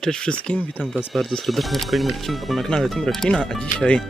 Cześć wszystkim, witam Was bardzo serdecznie w kolejnym odcinku na kanale Team Roślina, a dzisiaj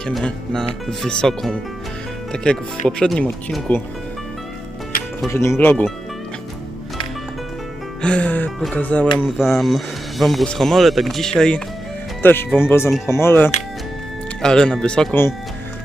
idziemy na wysoką. Tak jak w poprzednim odcinku, w poprzednim vlogu, e, pokazałem Wam wąwóz homole, tak dzisiaj też wąwozem homole, ale na wysoką.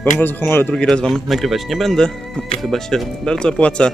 Wąwozu homole drugi raz Wam nagrywać nie będę, to chyba się bardzo opłaca,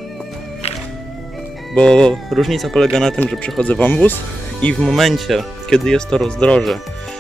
bo różnica polega na tym, że przechodzę wąwóz i w momencie, kiedy jest to rozdroże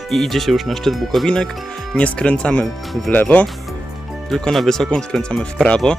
i idzie się już na szczyt Bukowinek, nie skręcamy w lewo, tylko na wysoką skręcamy w prawo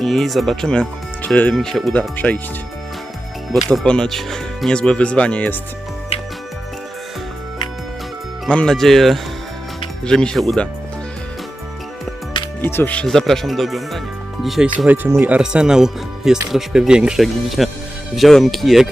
i zobaczymy, czy mi się uda przejść, bo to ponoć niezłe wyzwanie jest. Mam nadzieję, że mi się uda. I cóż, zapraszam do oglądania. Dzisiaj, słuchajcie, mój arsenał jest troszkę większy. Jak widzicie, wziąłem kijek,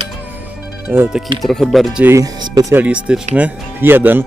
e, taki trochę bardziej specjalistyczny. Jeden.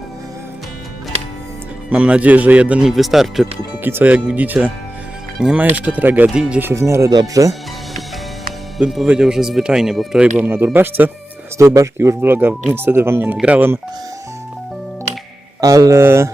Mam nadzieję, że jeden mi wystarczy. Póki co, jak widzicie, nie ma jeszcze tragedii, idzie się w miarę dobrze. Bym powiedział, że zwyczajnie, bo wczoraj byłem na Durbaszce. Z Durbaszki już vloga niestety wam nie nagrałem. Ale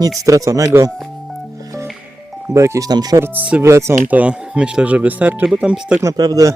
nic straconego. Bo jakieś tam shortsy wlecą, to myślę, że wystarczy, bo tam tak naprawdę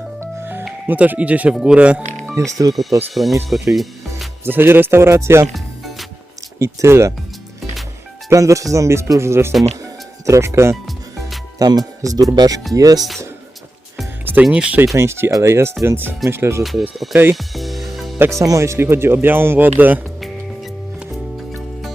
no też idzie się w górę. Jest tylko to schronisko, czyli w zasadzie restauracja i tyle. Plan vs Zombies Plus zresztą troszkę tam z durbaszki jest. Z tej niższej części, ale jest, więc myślę, że to jest ok. Tak samo jeśli chodzi o białą wodę,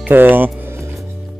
to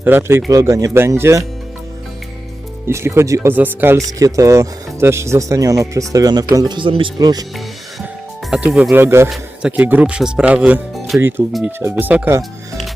raczej vloga nie będzie. Jeśli chodzi o zaskalskie, to też zostanie ono przedstawione w vs Zombies Plus. A tu we vlogach takie grubsze sprawy, czyli tu widzicie wysoka,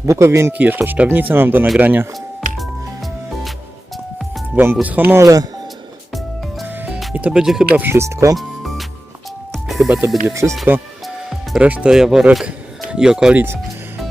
bukowinki, jeszcze szczawnicę mam do nagrania, wąwóz homole i to będzie chyba wszystko. Chyba to będzie wszystko. Resztę Jaworek i okolic,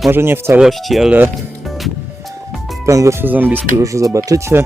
może nie w całości, ale w Plan vs Zombies już zobaczycie.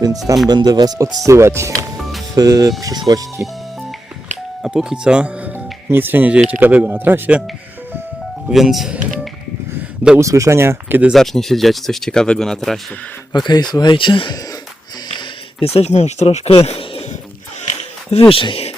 Więc tam będę Was odsyłać w przyszłości. A póki co nic się nie dzieje ciekawego na trasie, więc do usłyszenia, kiedy zacznie się dziać coś ciekawego na trasie. Okej, słuchajcie. Jesteśmy już troszkę wyżej.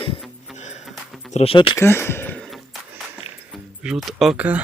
Troszeczkę. Rzut oka.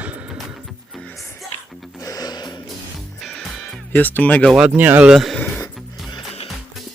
Jest tu mega ładnie, ale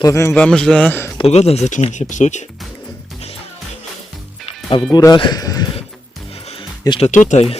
powiem wam, że pogoda zaczyna się psuć. A w górach, jeszcze tutaj,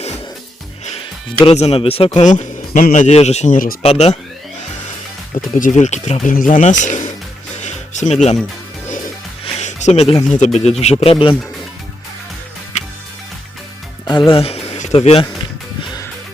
w drodze na wysoką, mam nadzieję, że się nie rozpada, bo to będzie wielki problem dla nas. W sumie dla mnie. W sumie dla mnie to będzie duży problem. Ale kto wie,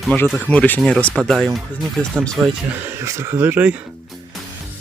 może te chmury się nie rozpadają. Znów jestem, słuchajcie, już trochę wyżej.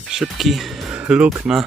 Szybki luk na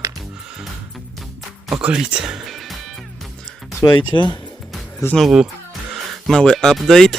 okolicy. Słuchajcie, znowu mały update.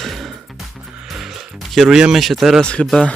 Kierujemy się teraz chyba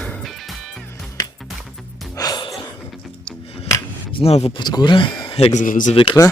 znowu pod górę, jak zw- zwykle.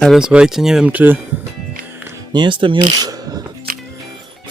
Ale słuchajcie, nie wiem czy nie jestem już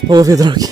w połowie drogi.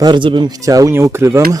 Bardzo bym chciał, nie ukrywam.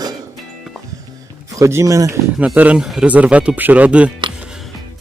Wchodzimy na teren rezerwatu przyrody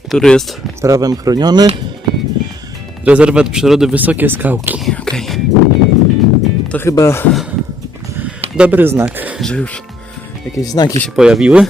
który jest prawem chroniony. Rezerwat przyrody Wysokie Skałki. Okej. To chyba dobry znak, że już jakieś znaki się pojawiły.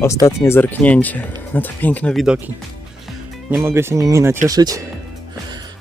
Ostatnie zerknięcie na te piękne widoki. Nie mogę się nimi nacieszyć.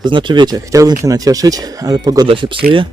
To znaczy, wiecie, chciałbym się nacieszyć, ale pogoda się psuje.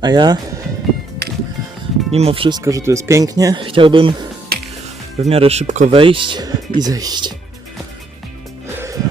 A ja, mimo wszystko, że tu jest pięknie, chciałbym w miarę szybko wejść i zejść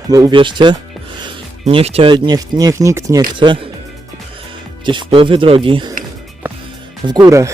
bo uwierzcie, nie chcia, niech, niech nikt nie chce gdzieś w połowie drogi, w górach,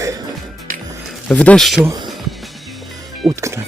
w deszczu utknąć.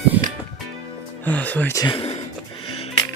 Słuchajcie,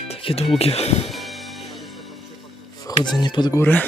takie długie wchodzenie pod górę.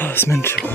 A, zmęczyło.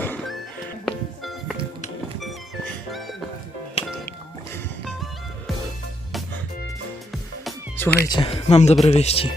Słuchajcie, mam dobre wieści.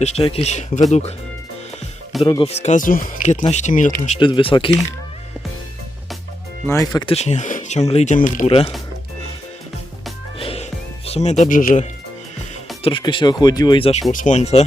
Jeszcze jakieś według drogowskazu 15 minut na szczyt wysoki. No i faktycznie ciągle idziemy w górę. W sumie dobrze, że troszkę się ochłodziło i zaszło słońce.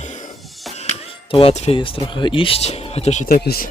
To łatwiej jest trochę iść, chociaż i tak jest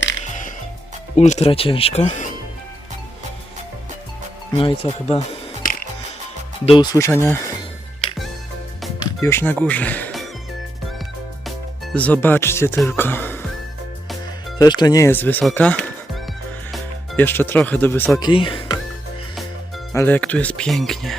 ultra ciężko. No i co chyba do usłyszenia już na górze. Zobaczcie tylko. To jeszcze nie jest wysoka. Jeszcze trochę do wysokiej. Ale jak tu jest pięknie.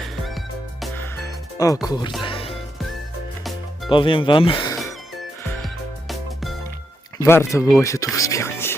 O kurde. Powiem wam. Warto było się tu wspiąć.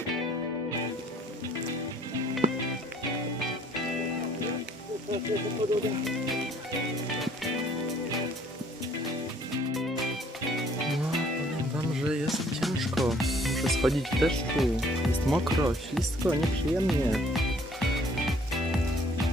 Muszę schodzić w deszczu. Jest mokro, ślisko, nieprzyjemnie.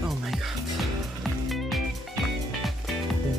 Oh my god.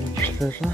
Wam szczerze,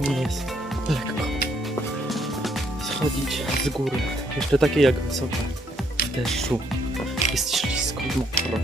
nie jest lekko schodzić z góry. Jeszcze takie jak wysoka. W deszczu. Jest ślisko mokro.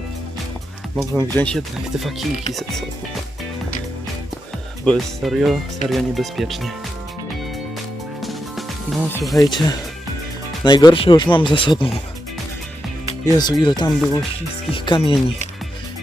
Mogłem wziąć jednak dwa kijki ze sobą. Bo jest serio, serio niebezpiecznie. No słuchajcie, najgorsze już mam za sobą. Jezu, ile tam było śliskich kamieni.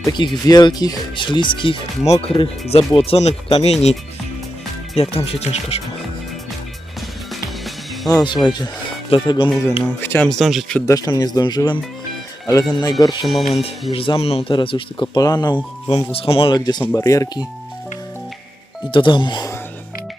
Takich wielkich, śliskich, mokrych, zabłoconych kamieni. Jak tam się ciężko szło. O, słuchajcie, dlatego mówię, no, chciałem zdążyć przed deszczem, nie zdążyłem. Ale ten najgorszy moment już za mną, teraz już tylko polaną, wąwóz homole, gdzie są barierki. I do domu.